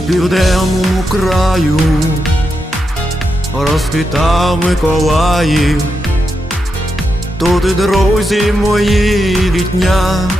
південному краю. Розквітав Миколаїв, тут і друзі мої рідня,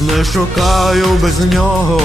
не шукаю без нього,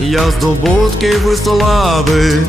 я здобутків і слави,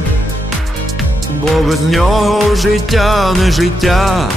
бо без нього життя не життя,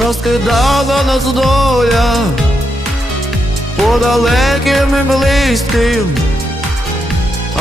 розкидала нас доля по далеким і близьким,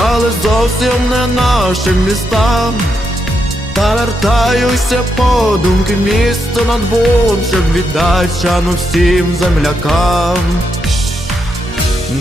але зовсім не нашим містам. Та вертаюся подумки місто над Богом, щоб віддати шану всім землякам.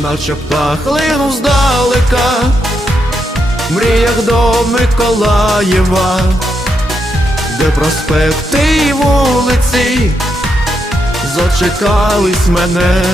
Наче птах линув здалека, в мріях до Миколаєва, де проспекти й вулиці зачекались мене,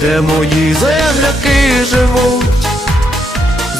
де мої земляки живуть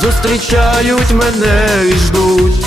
зустрічають мене і ждуть,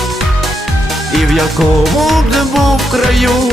і в якому б не був краю,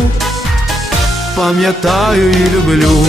пам'ятаю і люблю.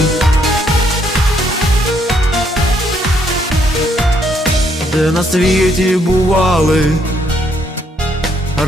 Де на світі бували,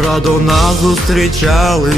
радо нас зустрічали,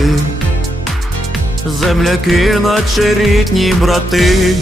земляки, наче рідні брати,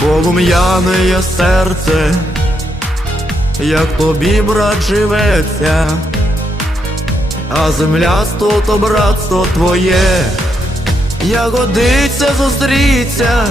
полум'яне серце як тобі, брат, живеться, а земля то братство твоє, як годиться зустріться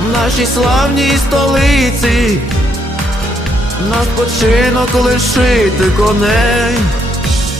в нашій славній столиці, на спочинок лишити коней,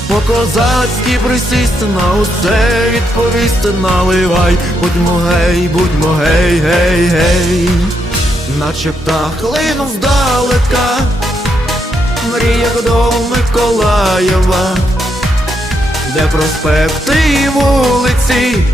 по-козацьки присісти на усе відповісти, наливай, будьмо гей, будьмо гей, гей, гей наче птах линув здалека, в мріях до Миколаєва, де проспекти і вулиці?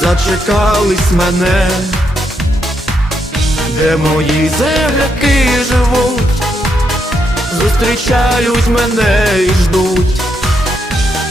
Зачекались мене, де мої земляки живуть, зустрічають мене і ждуть,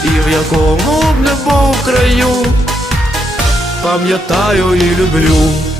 і в якому б не був краю, пам'ятаю і люблю.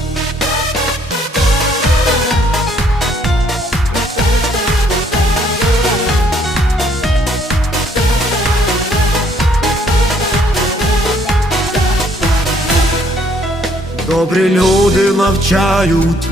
Добрі люди навчають,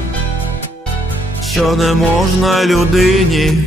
що не можна людині,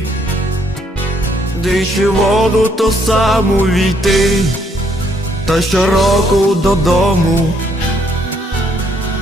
дичі воду то саму війти, та щороку додому,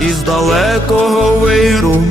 із далекого виру,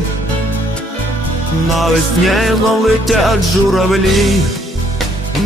навесні знов летять журавлі,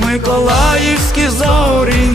Миколаївські зорі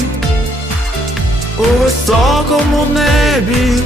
у високому небі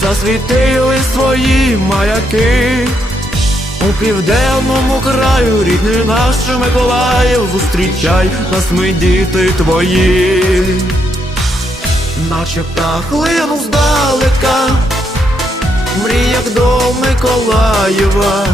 засвітили свої маяки. У південному краю, рідний наш Миколаїв, зустрічай нас ми діти твої, наче птах линув здалека, мріях до Миколаєва,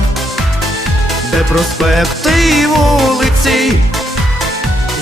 де проспекти і вулиці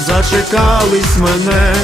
зачекались мене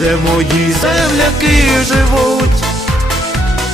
де мої земляки живуть,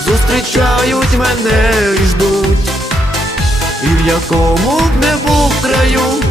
зустрічають мене і ждуть, і в якому б не був краю,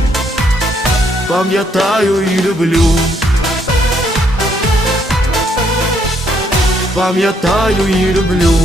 пам'ятаю і люблю, пам'ятаю і люблю,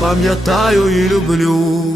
пам'ятаю і люблю.